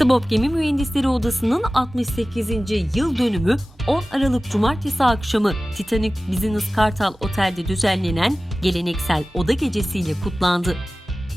Tıbop Gemi Mühendisleri Odası'nın 68. yıl dönümü 10 Aralık Cumartesi akşamı Titanic Business Kartal Otel'de düzenlenen geleneksel oda gecesiyle kutlandı.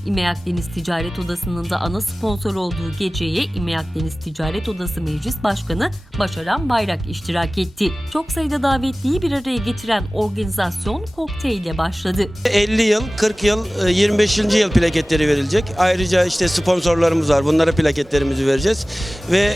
İmeyak Deniz Ticaret Odası'nın da ana sponsor olduğu geceye İmeyak Deniz Ticaret Odası Meclis Başkanı Başaran Bayrak iştirak etti. Çok sayıda davetliyi bir araya getiren organizasyon kokteyle başladı. 50 yıl, 40 yıl, e, 25. yıl plaketleri verilecek. Ayrıca işte sponsorlarımız var. Bunlara plaketlerimizi vereceğiz. Ve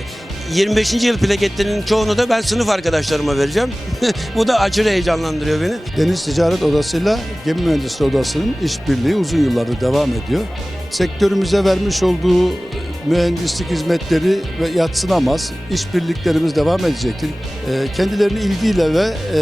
25. yıl plaketlerinin çoğunu da ben sınıf arkadaşlarıma vereceğim. Bu da aşırı heyecanlandırıyor beni. Deniz Ticaret Odası'yla Gemi Mühendisleri Odası'nın işbirliği uzun yıllardır devam ediyor. Sektörümüze vermiş olduğu mühendislik hizmetleri ve yatsınamaz. İşbirliklerimiz devam edecektir. Ee, Kendilerini ilgiyle ve e,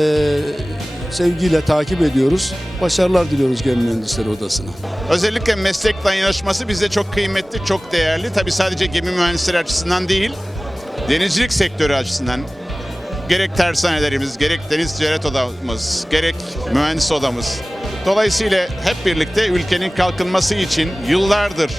sevgiyle takip ediyoruz. Başarılar diliyoruz Gemi Mühendisleri Odası'na. Özellikle meslek dayanışması bize çok kıymetli, çok değerli. Tabii sadece gemi mühendisleri açısından değil, denizcilik sektörü açısından gerek tersanelerimiz, gerek deniz ticaret odamız, gerek mühendis odamız. Dolayısıyla hep birlikte ülkenin kalkınması için yıllardır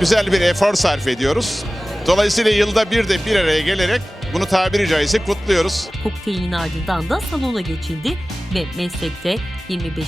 güzel bir efor sarf ediyoruz. Dolayısıyla yılda bir de bir araya gelerek bunu tabiri caizse kutluyoruz. Kokteylin ardından da salona geçildi ve meslekte 25.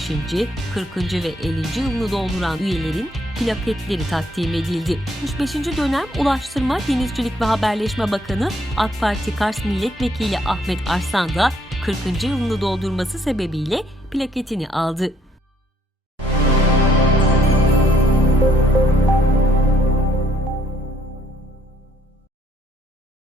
40. ve 50. yılını dolduran üyelerin plaketleri takdim edildi. 65. dönem Ulaştırma, Denizcilik ve Haberleşme Bakanı AK Parti Kars Milletvekili Ahmet Arslan da 40. yılını doldurması sebebiyle plaketini aldı.